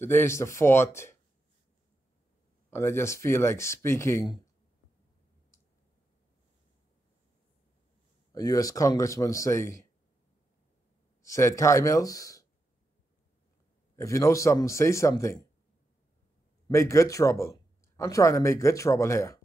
Today is the fourth, and I just feel like speaking. A U.S. congressman say, said, Cay Mills, if you know something, say something. Make good trouble. I'm trying to make good trouble here.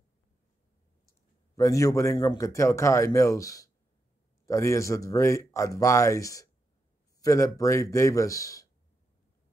When Hubert Ingraham could tell Cay Mills that he has advised Philip Brave Davis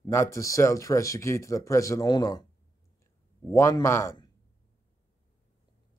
not to sell Treasure Cay to the present owner. One man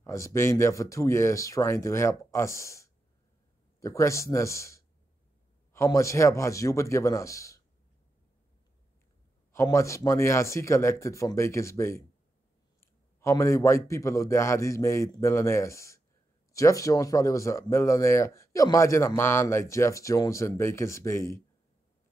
has been there for two years trying to help us. The question is, how much help has Hubert given us? How much money has he collected from Baker's Bay? How many white people out there had he made millionaires? Jeff Jones probably was a millionaire. You imagine a man like Jeff Jones in Baker's Bay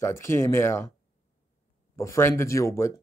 that came here befriended Hubert,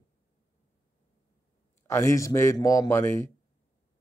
and he's made more money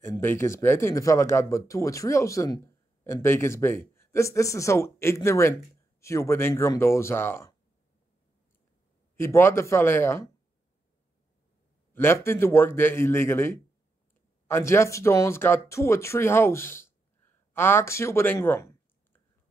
in Baker's Bay. I think the fella got about two or three houses in, in Baker's Bay. This, this is how ignorant Hubert Ingraham those are. He brought the fella here, left him to work there illegally, and Jeff Jones got two or three houses. Ask Hubert Ingraham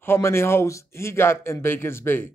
how many houses he got in Baker's Bay.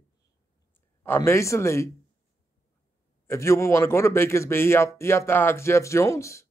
Amazingly, if you want to go to Baker's Bay, you have, have to ask Jeff Jones.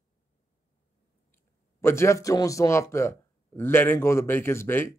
But Jeff Jones don't have to let him go to Baker's Bay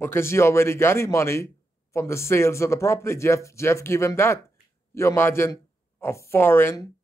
because he already got his money from the sales of the property. Jeff Jeff give him that. You imagine a foreign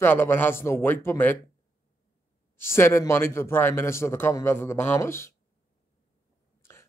fellow that has no work permit sending money to the Prime Minister of the Commonwealth of the Bahamas.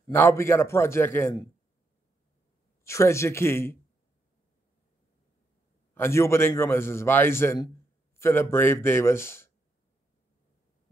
Now we got a project in Treasure Cay and Hubert Ingraham is advising Philip Brave Davis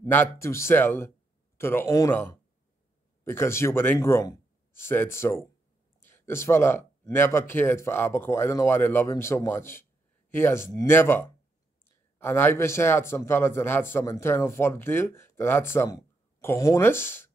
not to sell to the owner because Hubert Ingraham said so. This fella never cared for Abaco. I don't know why they love him so much. He has never. And I wish I had some fellas that had some internal fortitude, that had some cojones,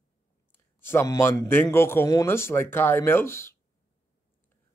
some mandingo cojones like Cay Mills.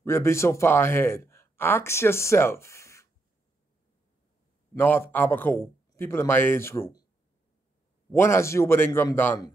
We'll be so far ahead. Ask yourself, North Abaco, people in my age group. What has Hubert Ingraham done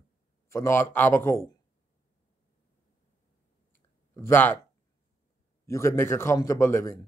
for North Abaco that you could make a comfortable living?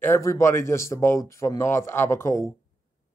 Everybody just about from North Abaco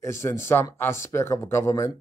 is in some aspect of government.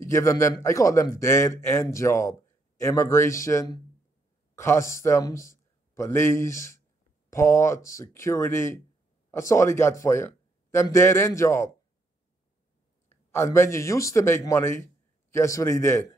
You give them them, I call them dead end job. Immigration, customs, police, port, security, that's all he got for you. Them dead end job. And when you used to make money, guess what he did?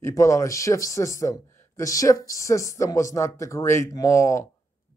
He put on a shift system. The shift system was not to create more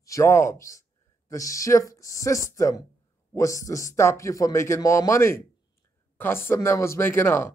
jobs. The shift system was to stop you from making more money. Custom then was making a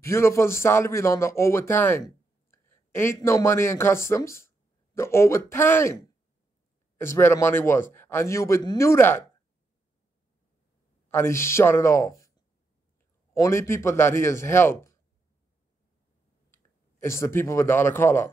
beautiful salary on the overtime. Ain't no money in customs. The overtime is where the money was. And Hubert knew that. And he shut it off. Only people that he has helped is the people with the other color.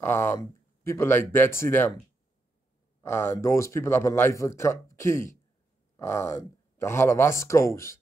Um, people like Betsy them. And those people up in Lightfoot Key. Uh, the Holocaust.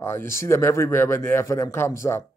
Uh, you see them everywhere when the FNM comes up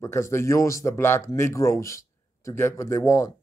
because they use the black Negroes to get what they want.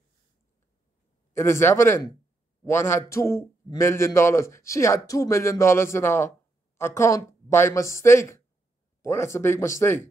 It is evident one had $2 million. She had $2 million in her account by mistake. Boy, that's a big mistake.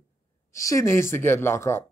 She needs to get locked up.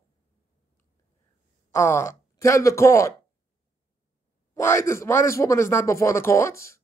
Uh, tell the court why this why this woman is not before the courts.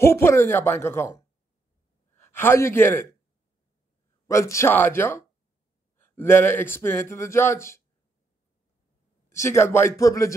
Who put it in your bank account? How you get it? Well, charge her. Let her explain it to the judge. She got white privilege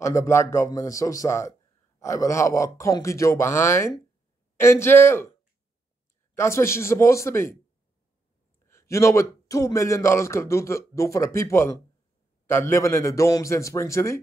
and the black government is so sad. I will have a Conchy Joe behind in jail. That's what she's supposed to be. You know what $2 million could do, to, do for the people that living in the domes in Spring City?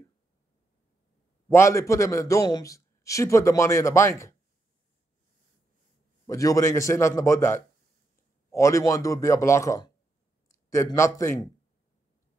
While they put them in the domes, she put the money in the bank. But Joe ain't say nothing about that. All he want to do be a blocker. Did nothing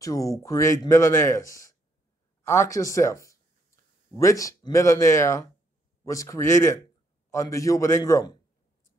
to create millionaires. Ask yourself, Which millionaire was created under Hubert Ingraham?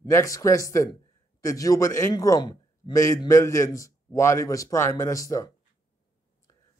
Next question. Did Hubert Ingraham made millions while he was prime minister?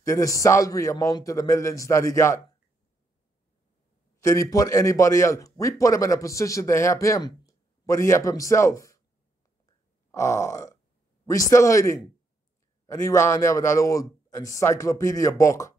Did his salary amount to the millions that he got? Did he put anybody else? We put him in a position to help him, but he helped himself. Uh, we still hiding. And he ran there with that old encyclopedia book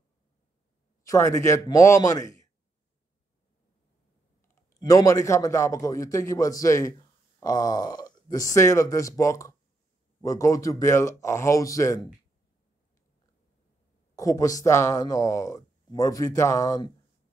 trying to get more money. No money coming to Abaco. You think he would say uh, the sale of this book will go to build a house in Cooperstown or Murphytown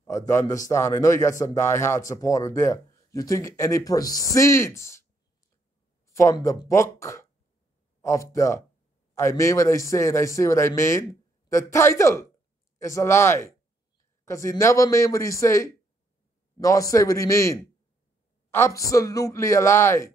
or Dundas Town. I know you got some die-hard supporter there. You think any proceeds from the book of the I mean what I say and I say what I mean. The title is a lie. Because he never mean what he say, nor say what he mean. Absolutely a lie.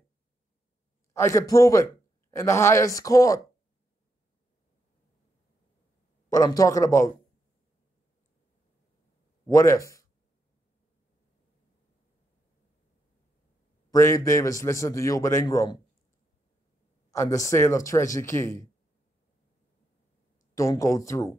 I could prove it in the highest court. But I'm talking about what if Brave Davis listened to Hubert Ingraham and the sale of Treasure Cay don't go through.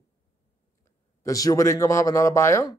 Does Hubert Ingraham have another buyer?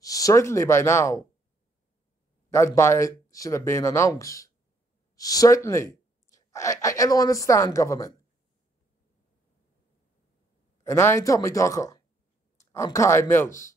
Certainly by now, that buyer should have been announced. Certainly. I, I, I don't understand government. And I ain't Tommy Tucker. I'm Cay Mills.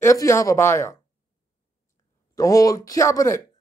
If you have a buyer, the whole cabinet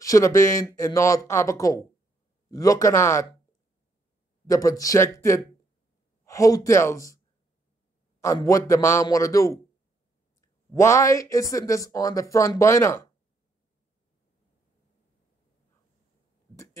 should have been in North Abaco looking at the projected hotels and what the man want to do. Why isn't this on the front burner?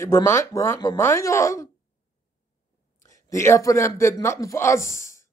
Remind, remind, remind y'all, the FNM did nothing for us.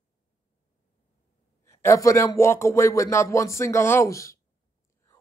FNM walk away with not one single house.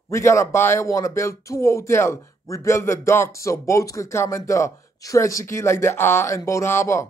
We got a buyer want to build two hotels, rebuild the docks so boats could come into Cay like they are in Boat Harbor.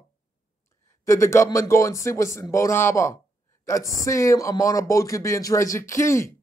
Did the government go and see what's in Boat Harbor? That same amount of boats could be in Treasure Cay.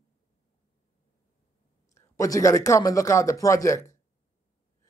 But you got to come and look at the project.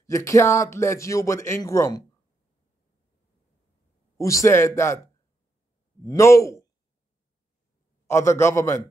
You can't let Hubert Ingraham, who said that no other government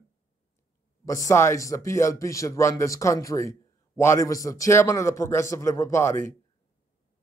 besides the PLP should run this country while he was the chairman of the Progressive Liberal Party,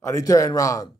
and he turned around,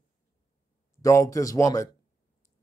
dogged his vomit,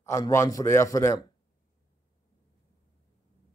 and run for the FNM.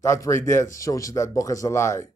That right there shows you that book is a lie.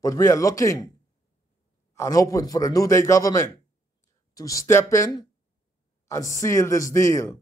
But we are looking and hoping for the New Day government to step in and seal this deal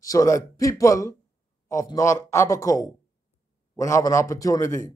so that people of North Abaco will have an opportunity.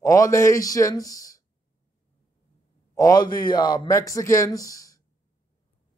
All the Haitians, all the uh, Mexicans,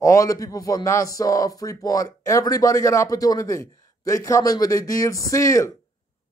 all the people from Nassau, Freeport, everybody got an opportunity. They come in with a deal sealed.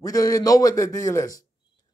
We don't even know what the deal is.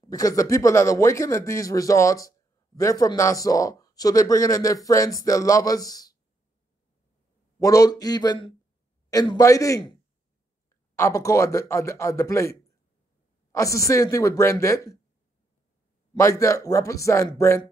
Because the people that are working at these resorts, they're from Nassau, so they're bringing in their friends, their lovers, without even inviting Abaco at the, at the, at the plate. That's the same thing with Brent did. Mike that represent Brent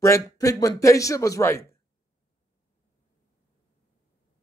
Brent pigmentation was right.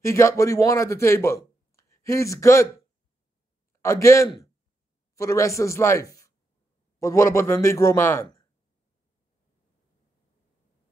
He got what he wanted at the table. He's good again for the rest of his life. But what about the Negro man?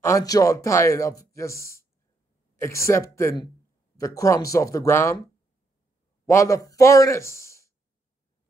Aren't y'all tired of just accepting the crumbs off the ground? While the foreigners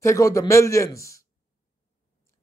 take out the millions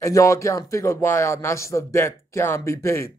and y'all can't figure out why our national debt can't be paid.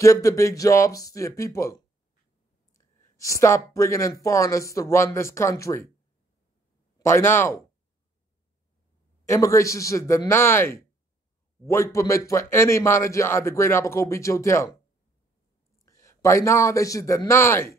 Give the big jobs to your people. Stop bringing in foreigners to run this country. By now, immigration should deny work permit for any manager at the Great Abaco Beach Hotel. By now, they should deny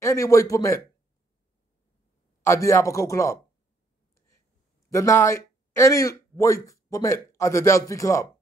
any work permit at the Abaco Club. Deny any work permit at the Delphi Club.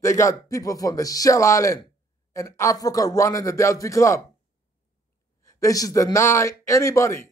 They got people from the Shell Island and Africa running the Delphi Club. They should deny anybody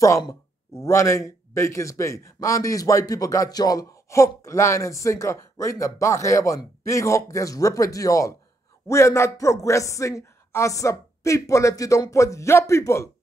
from running Baker's Bay. Man, these white people got y'all hook, line, and sinker right in the back of heaven. Big hook just ripping to y'all. We are not progressing as a people if you don't put your people.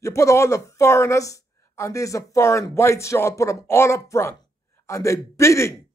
You put all the foreigners, and these a foreign whites, y'all put them all up front. And they beating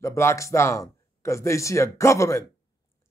the blacks down because they see a government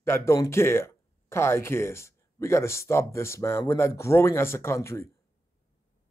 that don't care. Cay cares. We got to stop this, man. We're not growing as a country.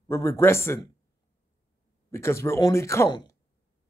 We're regressing because we only count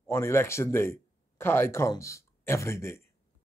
on election day. Cay counts every day.